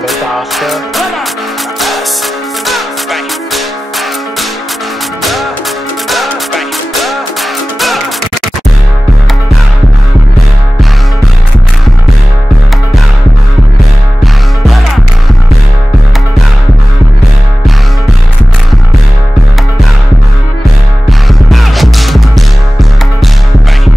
never starstruck.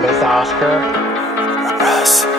Miss Oscar. Russ.